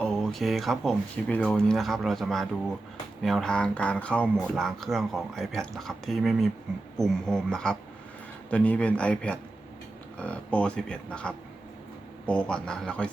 โอเคครับผมคลิปวิดีโอนี้นะครับ เราจะมาดูแนวทางการเข้าโหมดล้างเครื่องของ iPad นะครับที่ไม่มีปุ่มโฮมนะครับ ตัวนี้เป็น iPad Pro 11 นะครับ Pro ก่อนนะ แล้วค่อย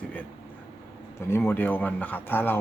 11 ตัวนี้โมเดลมันนะครับ ถ้าเรา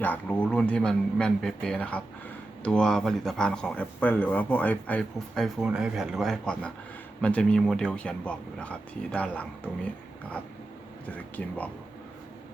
อยากรู้รุ่นที่มันแม่นเป๊ะๆนะครับ ตัวผลิตภัณฑ์ของ Apple หรือว่าพวก iPhone iPad หรือว่า iPod นะมันจะมีโมเดลเขียนบอกอยู่นะครับ ที่ด้านหลังตรงนี้นะครับ จะสกรีนบอกอยู่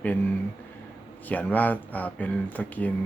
เป็นเขียนว่าเป็นสกรีน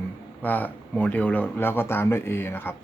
ว่าโมเดลแล้วแล้วก็ตามด้วย A นะครับ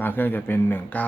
บางเครื่องจะเป็น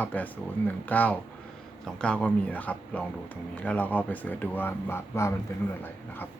1980 1929 ก็มีนะครับ ลองดูตรงนี้แล้วเราก็ไปเสิร์ชดูว่าว่ามันเป็นรุ่นอะไรนะครับ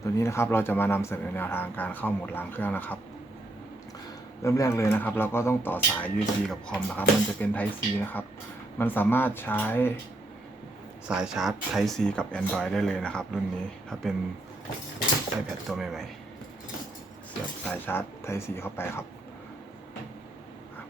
ตัวนี้นะครับเราจะมานำเสนอแนวทางการเข้าโหมดล้างเครื่องนะครับ เริ่มแรกเลยนะครับ เราก็ต้องต่อสาย USB กับคอมนะครับ มันจะเป็น Type C นะครับ มันสามารถใช้ สายชาร์จ Type C กับ Android ได้เลยนะครับ รุ่นนี้ถ้าเป็น iPad ตัวใหม่ๆ เสียบสายชาร์จ Type C เข้าไปครับ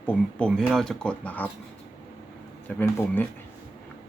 ปุ่มปุ่มที่เราจะกดนะครับ จะเป็นปุ่มนี้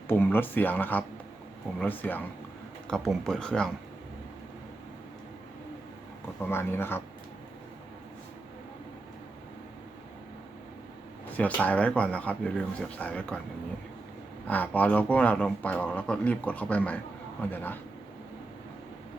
ปุ่มลดเสียงนะครับ ปุ่มลดเสียงกับปุ่มเปิดเครื่อง กดประมาณนี้นะครับ เสียบสายไว้ก่อนนะครับอย่าลืมเสียบสายไว้ก่อนอย่างนี้ อ่าพอโลโก้เราลงปออกแล้วก็รีบกดเข้าไปใหม่เอาเดี๋ยวนะ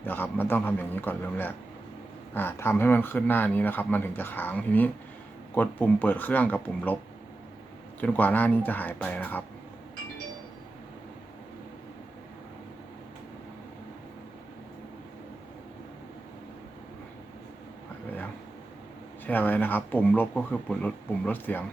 เดี๋ยวครับ มันต้องทำอย่างนี้ก่อนเริ่มแรก อ่าทำให้มันขึ้นหน้านี้นะครับ มันถึงจะค้างทีนี้กดปุ่มเปิดเครื่องกับปุ่มลบ จนกว่าหน้านี้จะหายไปนะครับหายไปยังแช่ไว้นะครับ ปุ่มลบก็คือปุ่มลดปุ่มลดเสียง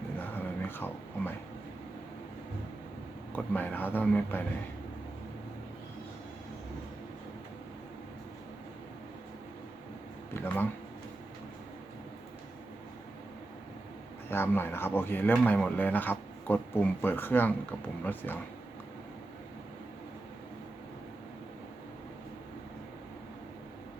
เดี๋ยวนะทำ ไม่เข้าเอาใหม่ กดใหม่นะครับ ถ้ามันไม่ไปไหนปิดแล้วมั้งพยายามหน่อยนะครับ โอเค เริ่มใหม่หมดเลยนะครับ กดปุ่มเปิดเครื่องกับปุ่มลดเสียง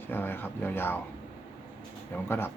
เชื่อไว้ครับ ยาวๆ เดี๋ยวมันก็ดับ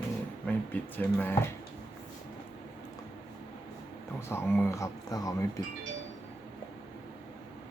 ไม่ไม่ ปิดใช่ไหมต้องสองมือครับ ถ้าเขาไม่ปิด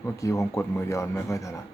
เมื่อกี้ผมกดมือเดียวนไม่ค่อยถนัด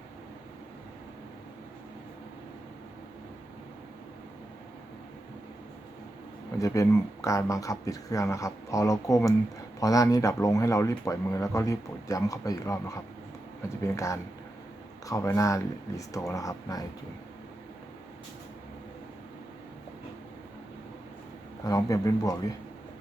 มันจะเป็นการบังคับปิดเครื่องนะครับ พอโลโก้มันพอหน้านี้ดับลงให้เรารีบปล่อยมือแล้วก็รีบกดย้ำเข้าไปอีกรอบนะครับ มันจะเป็นการเข้าไปหน้ารีสโตร์นะครับหน้าไอจูน ถ้า ลองเปลี่ยนเป็นบวกดิ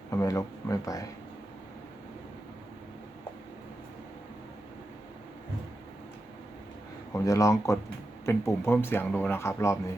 ทำไมลบไม่ไป ผมจะลองกดเป็นปุ่มเพิ่มเสียงดูนะครับ รอบนี้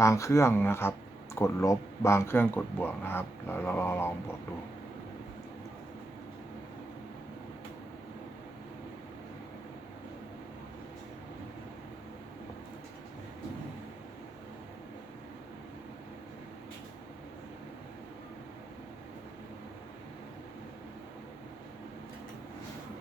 บางเครื่องนะครับ กดลบบางเครื่องกดบวกนะครับ เราลองลองบวกดู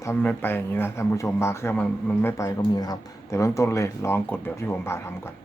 ถ้ามันไม่ไปอย่างนี้นะท่านผู้ชมบางเครื่องมันมันไม่ไปก็มีนะครับ แต่เบื้องต้นเลยลองกดแบบที่ผมพาทำก่อน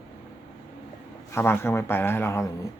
ถ้าบางเครื่องไม่ไปนะให้เราทำอย่างนี้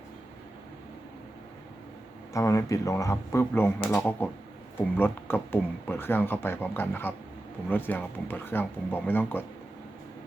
ถ้ามันไม่ปิดลงนะครับปุ๊บลงแล้วเราก็กดปุ่มลดกับปุ่มเปิดเครื่องเข้าไปพร้อมกันนะครับ ปุ่มลดเสียงกับปุ่มเปิดเครื่องปุ่มบอกไม่ต้องกด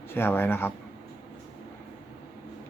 แช่ไว้นะครับ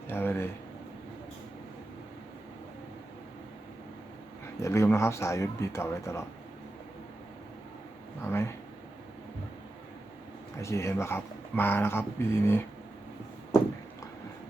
แช่ไว้เลย อย่าลืมนะครับสาย USB ต่อไว้ตลอดมาไหม เคเห็นปะครับ มานะครับวิธีนี้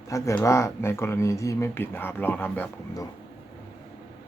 ถ้าเกิดว่าในกรณีที่ไม่ปิดนะครับ ลองทำแบบผมดู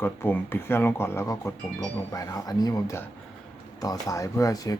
กดปุ่มปิดเครื่องลงก่อนแล้วก็กดปุ่มลบลงไปนะครับ อันนี้ผมจะต่อสายเพื่อเช็ค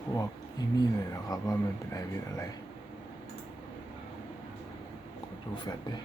พวกอีมี่เลยนะครับ ว่ามันเป็นไอวิอะไร กดดูแฟลชดิ